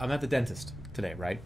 I'm at the dentist today, right?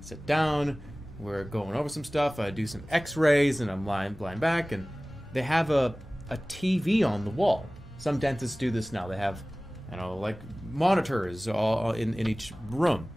Sit down. We're going over some stuff. I do some X-rays, and I'm lying lying back, and they have a a TV on the wall. Some dentists do this now. They have, you know, like monitors all in in each room.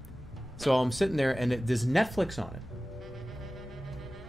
So I'm sitting there, and it, there's Netflix on it.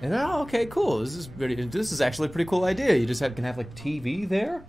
And oh, okay, cool. This is pretty, this is actually a pretty cool idea. You just have, can have like TV there.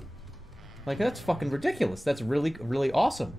Like that's fucking ridiculous. That's really really awesome.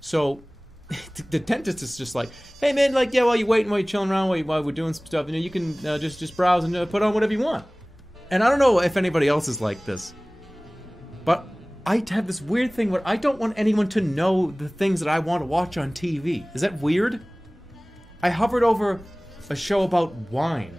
So the dentist is just like, hey man, like yeah, while you're waiting, while you're chilling around, while, you, while we're doing some stuff, you know, you can uh, just just browse and uh, put on whatever you want. And I don't know if anybody else is like this, but I have this weird thing where I don't want anyone to know the things that I want to watch on TV. Is that weird? I hovered over a show about wine,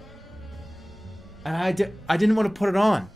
and I di- I didn't want to put it on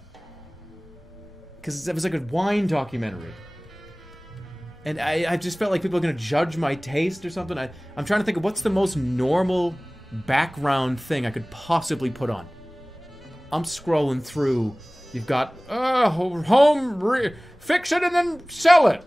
because it was like a wine documentary. And I, I just felt like people are going to judge my taste or something. I, I'm trying to think of what's the most normal background thing I could possibly put on. I'm scrolling through. You've got, uh, home, re- fix it and then sell it.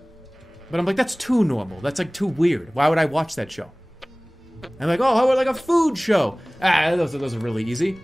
But I'm like, that's too normal. That's like too weird. Why would I watch that show? I'm like, oh, how about like a food show? Ah, those are, those are really easy.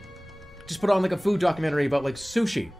Just put on like a food documentary about like sushi.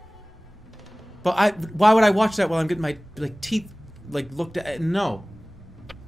But I, why would I watch that while I'm getting my like teeth like looked at? No,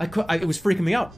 I could. I, it was freaking me out.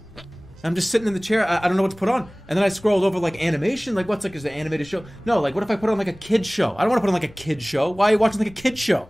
I'm just sitting in the chair. I, I, don't know what to put on. And then I scrolled over like animation. Like what's like is the animated show? No, like what if I put on like a kid show? I don't want to put on like a kid show. Why are you watching like a kid show?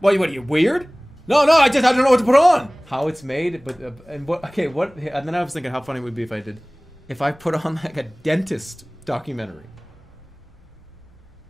Why? What are you weird? No, no. I just I don't know what to put on. How it's made, but uh, and what? Okay, what? And then I was thinking how funny it would be if I did, if I put on like a dentist documentary.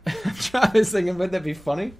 I'm was thinking, would that be funny?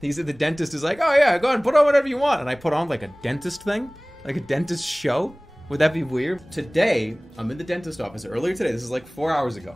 He said the dentist is like, oh yeah, go ahead, put on whatever you want, and I put on like a dentist thing, like a dentist show. Would that be weird? Today, I'm in the dentist office. Earlier today, this is like four hours ago.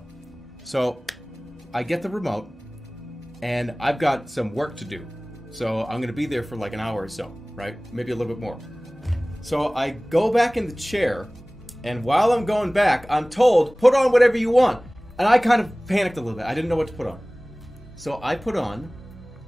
So, I get the remote, and I've got some work to do. So I'm gonna be there for like an hour or so, right? Maybe a little bit more. So I go back in the chair, and while I'm going back, I'm told, put on whatever you want. And I kind of panicked a little bit. I didn't know what to put on. So I put on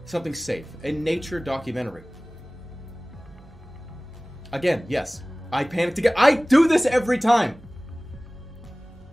something safe, a nature documentary. Again, yes, I panicked again. I do this every time.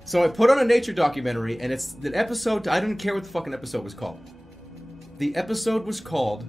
So I put on a nature documentary, and it's the episode. I didn't care what the fucking episode was called. The episode was called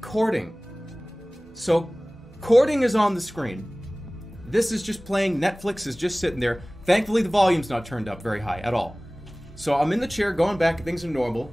Courting. So, Courting is on the screen. This is just playing. Netflix is just sitting there. Thankfully, the volume's not turned up very high at all. So I'm in the chair, going back, things are normal,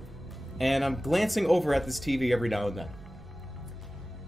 and I'm glancing over at this TV every now and then.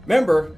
Remember,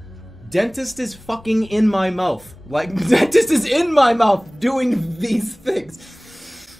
dentist is fucking in my mouth. Like, dentist is in my mouth doing these things.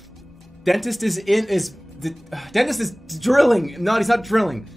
Dentist is in, is, the, uh, dentist is drilling. No, he's not drilling.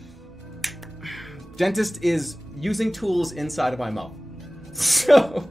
Dentist is using tools inside of my mouth. So,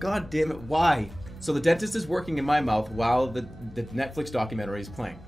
God damn it, why? So the dentist is working in my mouth while the, the Netflix documentary is playing.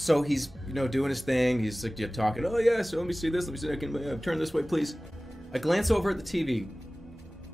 So he's, you know, doing his thing. He's like, you're talking. Oh yeah, so let me see this. Let me see. I can uh, turn this way, please. I glance over at the TV,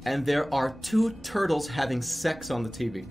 and there are two turtles having sex on the TV.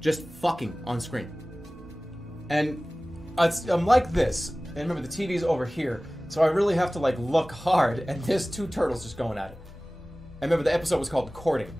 Just fucking on screen. And I'm like this, and remember the TV's over here, so I really have to like look hard, and there's two turtles just going at it. And remember the episode was called Courting.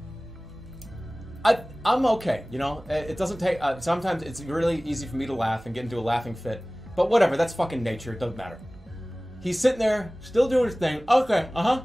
I I'm okay, you know. It doesn't take. Uh, sometimes it's really easy for me to laugh and get into a laughing fit. But whatever, that's fucking nature. It doesn't matter. He's sitting there, still doing his thing. Okay, uh huh,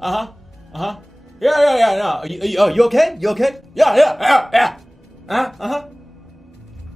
uh huh, uh huh. Yeah, yeah, yeah. No, are you, are you, oh, you okay? You okay? Yeah, yeah, yeah, yeah. Uh huh. Uh-huh.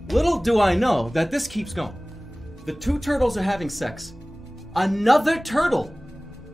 Little do I know that this keeps going. The two turtles are having sex. Another turtle,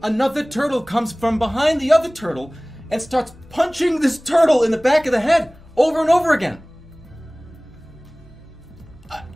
another turtle comes from behind the other turtle and starts punching this turtle in the back of the head over and over again.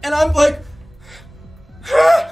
And I'm like,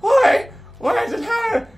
why? Why is it happening?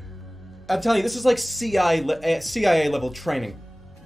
I'm telling you, this is like CIA, eh, CIA level training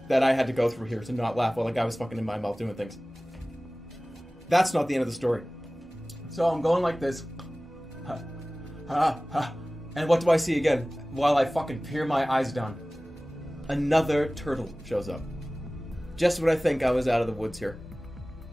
that I had to go through here to not laugh while the guy was fucking in my mouth doing things. That's not the end of the story. So I'm going like this. Ha, ha, ha. And what do I see again? While I fucking peer my eyes down another turtle shows up. Just when I think I was out of the woods here.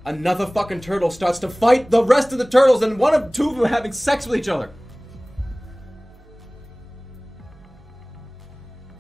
Another fucking turtle starts to fight the rest of the turtles, and one of two of them having sex with each other.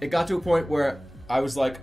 it got to a point where I was like,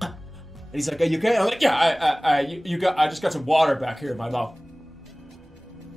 and he's like, "Are you okay?" I'm like, "Yeah, I, I, I, you, you got, I just got some water back here in my mouth."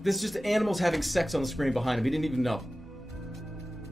This is just animals having sex on the screen behind him. He didn't even know.